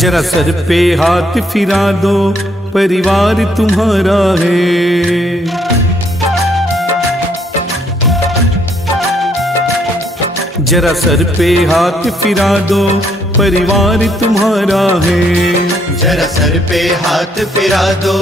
जरा सर पे हाथ फिरा दो परिवार तुम्हारा है। जरा सर पे हाथ फिरा दो परिवार तुम्हारा है। जरा सर पे हाथ फिरा दो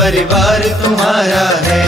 परिवार तुम्हारा है।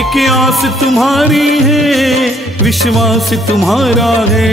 एक आस तुम्हारी है विश्वास तुम्हारा है।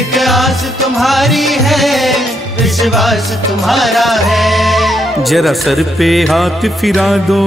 एक आस तुम्हारी है विश्वास तुम्हारा है। जरा सर पे हाथ फिरा दो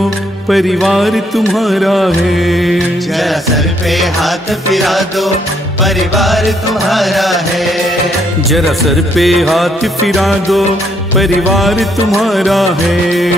परिवार तुम्हारा है। जरा सर पे हाथ फिरा दो परिवार तुम्हारा है। जरा सर पे हाथ फिरा दो परिवार तुम्हारा है।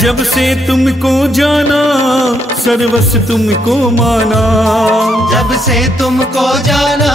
जब से तुमको जाना सर्वस तुमको माना। जब से तुमको जाना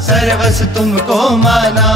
सर्वस तुमको माना।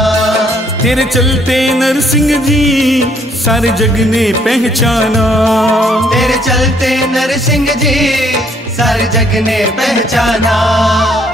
तेरे चलते नरसिंह जी सारे जग ने पहचाना। तेरे चलते नरसिंह जी सारे जग ने पहचाना।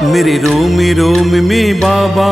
मेरे रोम रोम में बाबा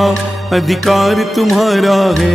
अधिकार तुम्हारा है।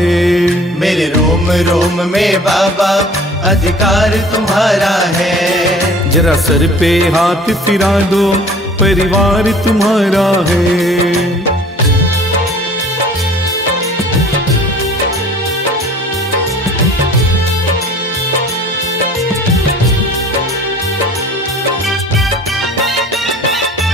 मेरे रोम रोम में बाबा अधिकार तुम्हारा है। जरा सर पे हाथ फिरा दो परिवार तुम्हारा है।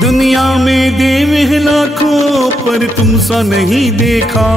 दुनिया में देव है लाखों पर तुम सा नहीं देखा।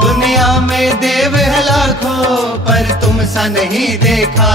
दुनिया में देव है लाखों पर तुम सा नहीं देखा।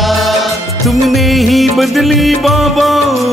तुमने ही बदली बाबा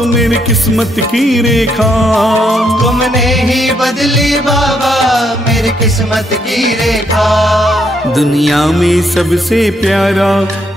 मेरी किस्मत की रेखा। तुमने ही बदली बाबा मेरी किस्मत की रेखा। दुनिया में सबसे प्यारा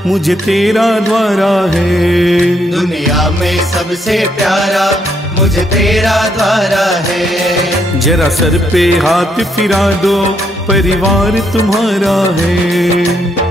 मुझे तेरा द्वारा है। दुनिया में सबसे प्यारा मुझे तेरा द्वारा है। जरा सर पे हाथ फिरा दो परिवार तुम्हारा है।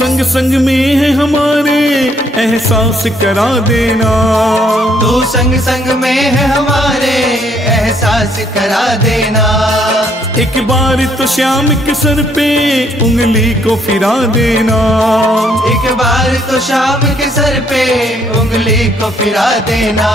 संग संग में है हमारे एहसास करा देना। तू संग संग में है हमारे एहसास करा देना। एक बार तो श्याम के सर पे उंगली को फिरा देना। एक बार तो श्याम के सर पे उंगली को फिरा देना।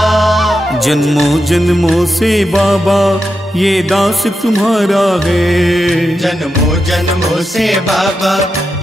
जन्मों जन्मों से बाबा ये दास तुम्हारा है। जन्मों जन्मों से बाबा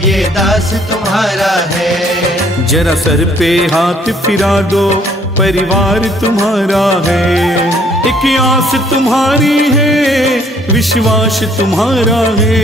ये दास तुम्हारा है। जरा सर पे हाथ फिरा दो परिवार तुम्हारा है। एक आस तुम्हारी है विश्वास तुम्हारा है।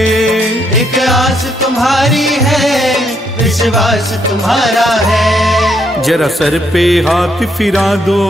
एक आस तुम्हारी है विश्वास तुम्हारा है। जरा सर पे हाथ फिरा दो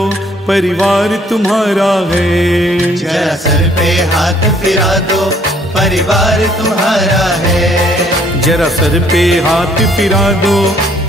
परिवार तुम्हारा है। जरा सर पे हाथ फिरा दो परिवार तुम्हारा है। जरा सर पे हाथ फिरा दो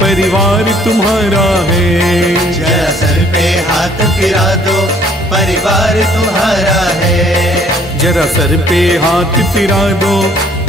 परिवार तुम्हारा है। जरा सर पे हाथ फिरा दो परिवार तुम्हारा है। जरा सर पे हाथ फिरा दो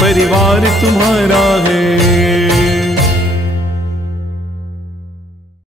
परिवार तुम्हारा है।